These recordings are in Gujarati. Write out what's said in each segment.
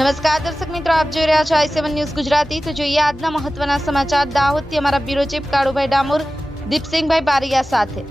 નમસ્કાર દર્શક મિત્રો, આપ જોઈ રહ્યા છો આઈ સેવન ન્યૂઝ ગુજરાતી. તો જોઈએ આજના મહત્વના સમાચાર. દાહોદથી અમારા બ્યુરો ચીફ કાળુભાઈ ડામોર, દીપસિંહભાઈ બારિયા સાથે.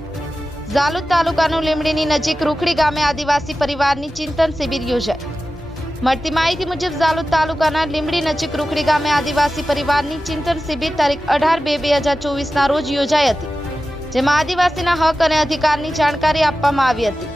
ઝાલુદ તાલુકાનું લીમડીની નજીક રૂખડી ગામે આદિવાસી પરિવારની ચિંતન શિબિર યોજાઈ મળતી માહિતી મુજબ, ઝાલુદ તાલુકાના લીમડી નજીક રૂખડી ગામે આદિવાસી પરિવારની ચિંતન શિબિર તારીખ અઢાર બે બે હજાર ચોવીસના રોજ યોજાઈ હતી, જેમાં આદિવાસીના હક અને અધિકારની જાણકારી આપવામાં આવી હતી.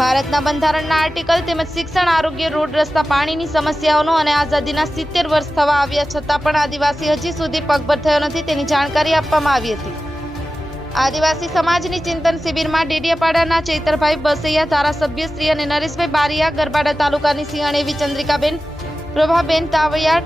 ભારતના બંધારણના આર્ટિકલ તેમજ શિક્ષણ, આરોગ્ય, રોડ રસ્તા, પાણીની સમસ્યાઓનો અને આઝાદીના સિત્તેર વર્ષ થવા આવ્યા છતાં પણ આદિવાસી હજી સુધી પગભર થયો નથી તેની જાણકારી આપવામાં આવી હતી. આદિવાસી સમાજની ચિંતન શિબિરમાં ડેડિયાપાડાના ચૈતરભાઈ બસૈયા, ધારાસભ્ય શ્રી અને નરેશભાઈ બારિયા, ગરબાડા તાલુકાની સિંહણેવી ચંદ્રિકાબેન, પ્રભાબેન તાવડિયા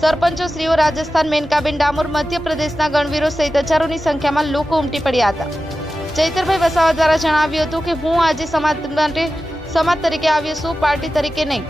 સરપંચો શ્રીઓ રાજસ્થાન, મેનકાબેન ડામોર, મધ્યપ્રદેશના ગણવીરો સહિત હજારોની સંખ્યામાં લોકો ઉમટી પડ્યા હતા. ચૈતરભાઈ વસાવા દ્વારા જણાવ્યું હતું કે હું આજે સમાજ માટે સમાજ તરીકે આવ્યો છું, પાર્ટી તરીકે નહીં.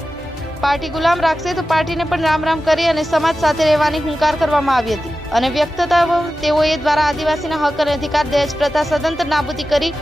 પાર્ટી ગુલામ રાખશે તો પાર્ટીને પણ રામ રામ કરી અને સમાજ સાથે રહેવાની હુંકાર કરવામાં આવી હતી. અને વ્યક્તતા તેઓએ દ્વારા આદિવાસીના હક અને અધિકાર દહેજ પ્રથા સદંતર નાબૂદી કરી,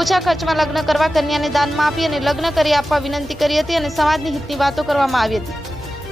ઓછા ખર્ચમાં લગ્ન કરવા, કન્યાને દાનમાં આપી અને લગ્ન કરી આપવા વિનંતી કરી હતી અને સમાજની હિતની વાતો કરવામાં આવી હતી.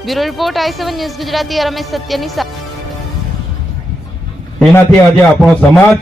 Bureau report I seven news Gujarati, Ramesh સત્યની એનાથી આજે આપણો સમાજ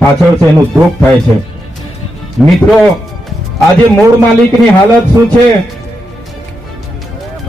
પાછળ છે, એનું દુઃખ થાય છે. મિત્રો, આજે મૂળ માલિકની હાલત શું છે?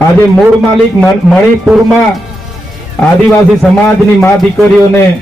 આજે મૂળ માલિક મણિપુરમાં આદિવાસી સમાજની મા દીકરીઓને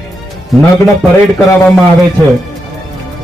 નગ્ન પરેડ કરાવવામાં આવે છે.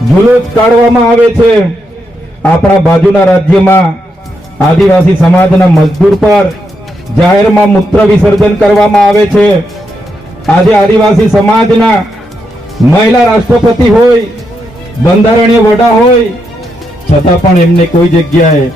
જુલુસ કાઢવામાં આવે છે. આપણા બાજુના રાજ્યમાં આદિવાસી સમાજના મજદૂર પર જાહેરમાં મૂત્ર વિસર્જન કરવામાં આવે છે. આજે આદિવાસી સમાજના મહિલા રાષ્ટ્રપતિ હોય, બંધારણીય વડા હોય, છતાં પણ એમને કોઈ જગ્યાએ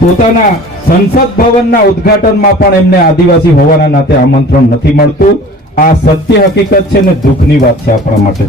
પોતાના સંસદ ભવનના ઉદ્ઘાટનમાં પણ એમને આદિવાસી હોવાના નાતે આમંત્રણ નથી મળતું. આ સત્ય હકીકત છે ને દુઃખની વાત છે આપણા માટે.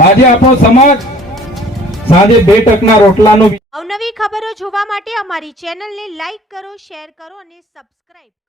આજે આપણો સમાજ સાંજે બે ટકના રોટલાનો અવનવી ખબરો જોવા માટે અમારી ચેનલને લાઈક કરો, શેર કરો અને સબસ્ક્રાઇબ કરો.